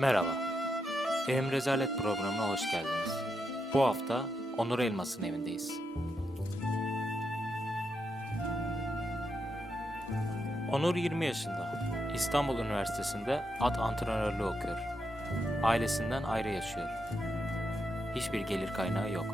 Merhaba. Evim Rezalet programına hoş geldiniz. Bu hafta Onur Elmas'ın evindeyiz. Onur 20 yaşında. İstanbul Üniversitesi'nde at antrenörlüğü okuyor. Ailesinden ayrı yaşıyor. Hiçbir gelir kaynağı yok.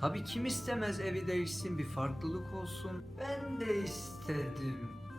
Tabii kim istemez evi değişsin bir farklılık olsun. Ben de istedim.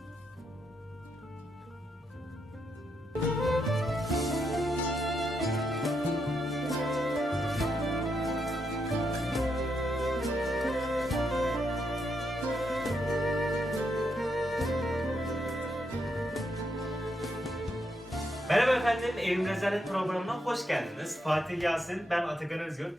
Efendim, Evim Rezalet programına hoş geldiniz. Fatih Yasin, ben Atakan Özgür.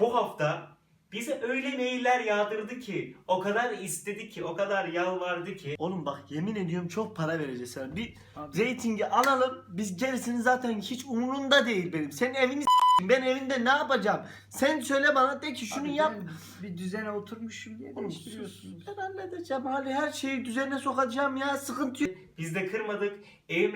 Bu hafta bize öyle mailler yağdırdı ki, o kadar istedi ki, o kadar yalvardı ki. Oğlum bak yemin ediyorum çok para vereceğiz sana. Bir reytingi alalım. Biz gerisini zaten hiç umurunda değil benim. Senin evini s**eyim. ben evinde ne yapacağım? Sen söyle bana de ki şunu Abi yap. ben Bir düzene oturmuşum diye Oğlum değiştiriyorsunuz. Ben halledeceğim. Hali her şeyi düzenine sokacağım ya. Sıkıntı yok. Biz de kırmadık. Evim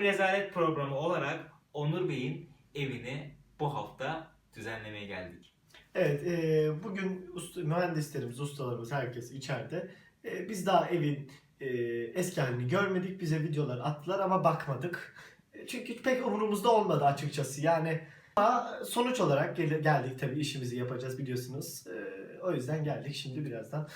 Rezalet programı olarak Onur Bey'in evini bu hafta düzenlemeye geldik. Evet e, bugün usta, mühendislerimiz, ustalarımız herkes içeride. E, biz daha evin e, eski halini görmedik. Bize videolar attılar ama bakmadık. E, çünkü pek umurumuzda olmadı açıkçası. Yani ama sonuç olarak gel- geldik tabii işimizi yapacağız biliyorsunuz. E, o yüzden geldik. Şimdi birazdan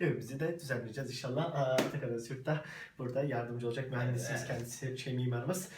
evimizi de düzenleyeceğiz inşallah. Atakan Öztürk da burada yardımcı olacak mühendisimiz Evet. kendisi şey mimarımız.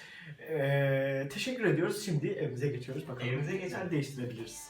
E, teşekkür ediyoruz. Şimdi evimize geçiyoruz. Bakalım Evimize neler değiştirebiliriz.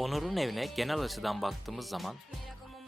Onur'un evine genel açıdan baktığımız zaman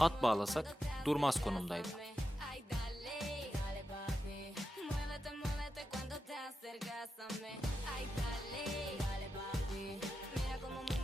at bağlasak durmaz konumdaydı.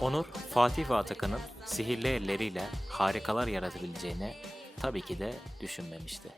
Onur, Fatih ve Atakan'ın sihirli elleriyle harikalar yaratabileceğini tabii ki de düşünmemişti.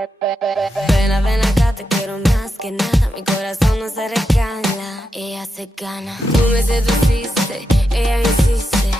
Ven ven acá, te quiero más que nada. Mi corazón no se regala, ella se gana. Tú me seduciste, ella insiste.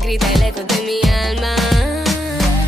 Grita el eco de mi alma.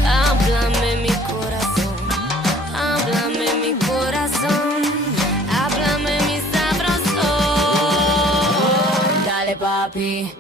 Háblame mi corazón, háblame mi corazón. Háblame mi sabroso. Dale papi,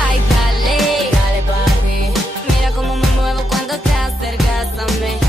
ay dale, dale papi. Mira cómo me muevo cuando te acercas a mí.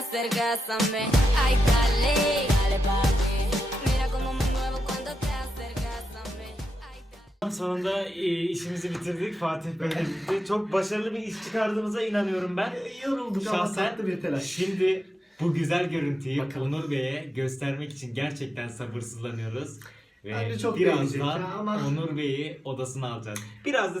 Cuando te acercas a mí. Ay dale, dale papi. Mira cómo me muevo cuando te acercas a mí. Ay, dale. Sonunda e, işimizi bitirdik. Fatih Bey'le birlikte. Çok başarılı bir iş çıkardığımıza inanıyorum ben. Yorulduk ama Şahsen tatlı bir telaş. Şimdi bu güzel görüntüyü Bakalım. Onur Bey'e göstermek için gerçekten sabırsızlanıyoruz. Ve Bence çok beğenecek birazdan ya ama- Onur Bey'i odasına alacağız. Biraz da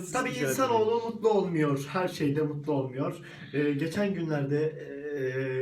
siz Tabii insanoğlu mutlu olmuyor. Her şeyde mutlu olmuyor. Ee, geçen günlerde e,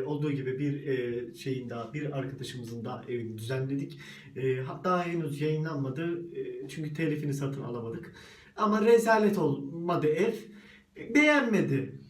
olduğu gibi bir e, şeyin daha bir arkadaşımızın da evini düzenledik. E, hatta henüz yayınlanmadı. E, çünkü telifini satın alamadık. Ama rezalet olmadı ev. E, beğenmedi.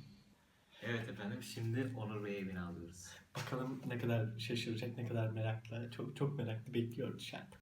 Evet efendim şimdi Onur Bey evini alıyoruz. Bakalım ne kadar şaşıracak, ne kadar merakla. Çok çok meraklı bekliyor dışarıda.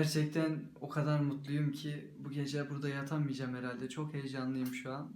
Gerçekten o kadar mutluyum ki bu gece burada yatamayacağım herhalde. Çok heyecanlıyım şu an.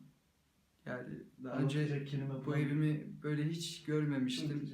Yani daha önce bu evimi böyle hiç görmemiştim.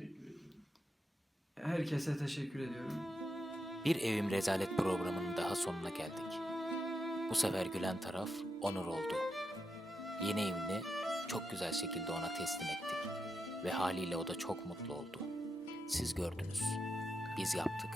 Herkese teşekkür ediyorum. Bir Evim Rezalet programının daha sonuna geldik. Bu sefer gülen taraf Onur oldu. Yeni evini çok güzel şekilde ona teslim ettik. Ve haliyle o da çok mutlu oldu. Siz gördünüz. Biz yaptık.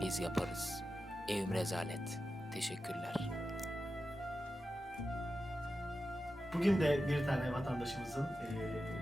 Biz yaparız. Evim Rezalet. Teşekkürler. Bugün de bir tane vatandaşımızın eee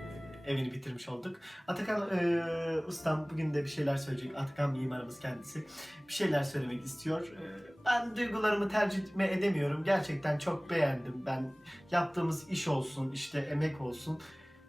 evini bitirmiş olduk. Atakan e, ustam bugün de bir şeyler söyleyecek. Atakan mimarımız kendisi. Bir şeyler söylemek istiyor. E, ben duygularımı tercih edemiyorum. Gerçekten çok beğendim. Ben yaptığımız iş olsun, işte emek olsun.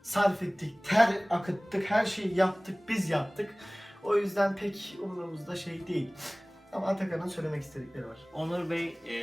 Sarf ettik, ter akıttık, her şeyi yaptık, biz yaptık. O yüzden pek umurumuzda şey değil. Ama Atakan'ın söylemek istedikleri var. Onur Bey e,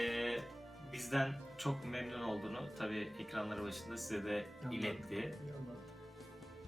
bizden çok memnun olduğunu tabii ekranları başında size de iletti.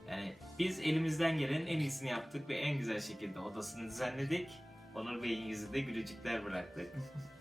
Yani biz elimizden gelenin en iyisini yaptık ve en güzel şekilde odasını düzenledik. Onur Bey'in yüzünde gülücükler bıraktık.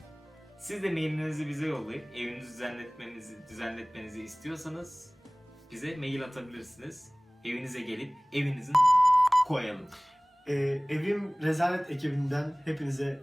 Siz de mailinizi bize yollayıp evinizi düzenletmenizi, düzenletmenizi istiyorsanız bize mail atabilirsiniz. Evinize gelip evinizin koyalım. Ee, evim Rezalet ekibinden hepinize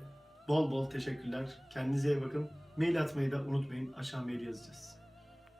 bol bol teşekkürler. Kendinize iyi bakın. Mail atmayı da unutmayın. Aşağı mail yazacağız.